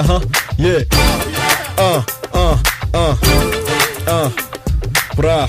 aha yeah uh uh uh uh braa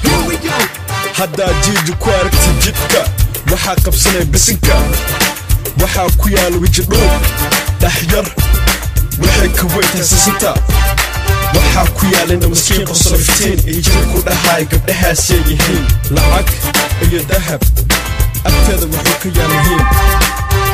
haddaad jiiju ku aragtid jidka waxaa qabsanay bisinka waxaa ku yaal wejidhuub dhaxyar waxay ka weyntahay sisinta waxaa ku yaalina maskiin qosoliftiin iyo jir ku dhahaay gabdhahaasay yihiin lacag iyo dahab agteeda wuxuu ka yaal muhiim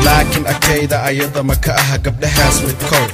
laakiin akayda ayada ma ka aha gabdhahaas midkood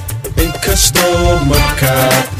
что мы как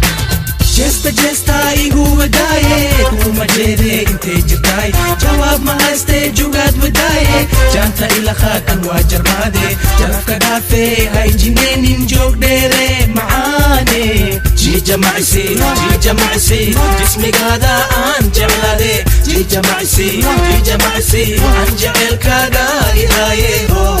keessaas taa'ii guubadaa'ee kuma jeeree intee jirtaa'e jawaab mahaastee jugaat wadaa'e jaanta ilaqaa kan waa jarmaadee jarafka dhaafee hainjineen hin joogdheeree macaanee jija macisi jija macisi jismigaada aan jeclaadee jija macisi jija macisi aan jecelkaagaa ilaaye hoo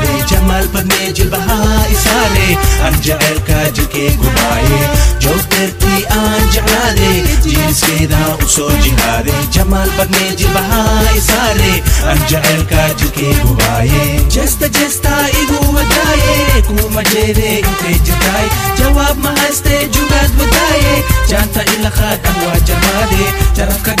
دے أرجع كاجك قباية جوترتي أرجعاري جنسينا وسوجهاري جمال بني جبهاي ساري أرجع كاجك قباية جستا جستا إيقو وداية كو مجيري انتي جتاي جواب ما هستي جوغاد وداية جانتا إلا خاد أنواع جمالي جرفك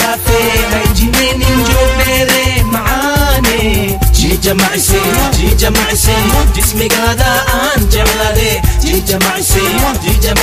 جيجة معسي جيجة معسي جسمي قادا أنجع لالي جيجة معسي جيجة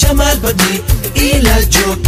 جمال بدي إلى جوك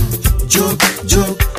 joke, joke.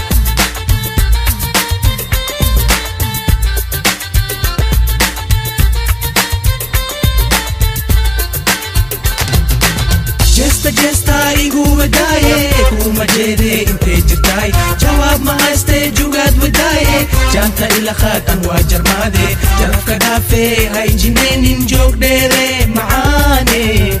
isa jeestaa iguu wadaayee eh, kuma jeedee intee jirtaay jawaab ma haystee jugaad wadaayee eh. jaanta ila qaaqan waa eh. jarmaadee jarafka dhaafee ha injineenin joog dheeree macaane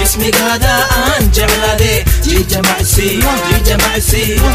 jismigaada aan jeclaade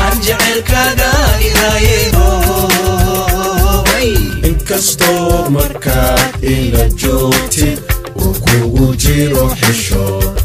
aan jeceelkaaga ilaaye oh, oh, oh, inkastoo markaad ila joogtid kugu jiro xishood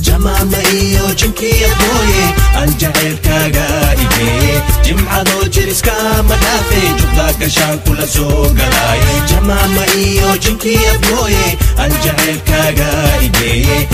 jamaama iyo jinkiya booye aan jacaylkaaga igeeye jimcadoo jiriska ma dhaafe jubdaa gashaan kula soo galaaye jamaama iyo jinkiya booye aan jacaylkaaga igeeye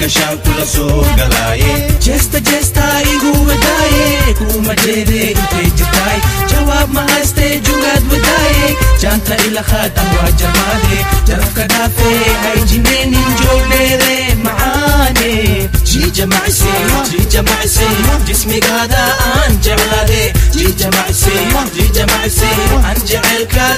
کشاکلسوگلائے جست جستائیگو ودائے کومجیرے انتے جتائے جواب مہستے جگاد ودائے چانتا الخا تنوا جمالے جرف کدافے ہائی جنین جو لے رے معانے جی جمع سے جی جمع سے جس میں گادا آن جمع دے جی جمع سے جی جمع سے انجعل کا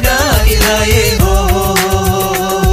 گائے ہو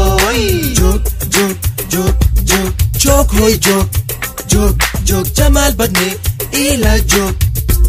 hoy joog joog joog jamaal badne ila joog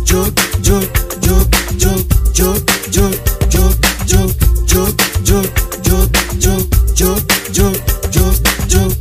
joog joog joog joog joog joog joog joog joog joog joog joog joog joog joog joog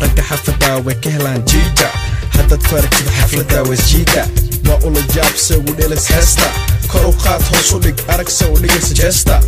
ragga xafadaa way ka helaan jiida haddaad ku aragtid xafladaa wasjiida waa ula jaabse ugu dhelis heesta kor u qaad hoos u dhig aragse u dhigaysa jeesta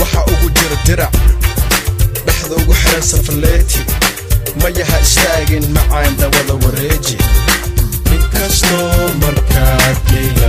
waxa ugu jira dirac dhexda ugu xiran safaleeti mayaha istaagin macaan dhawada wareeji inkastoo markaad ila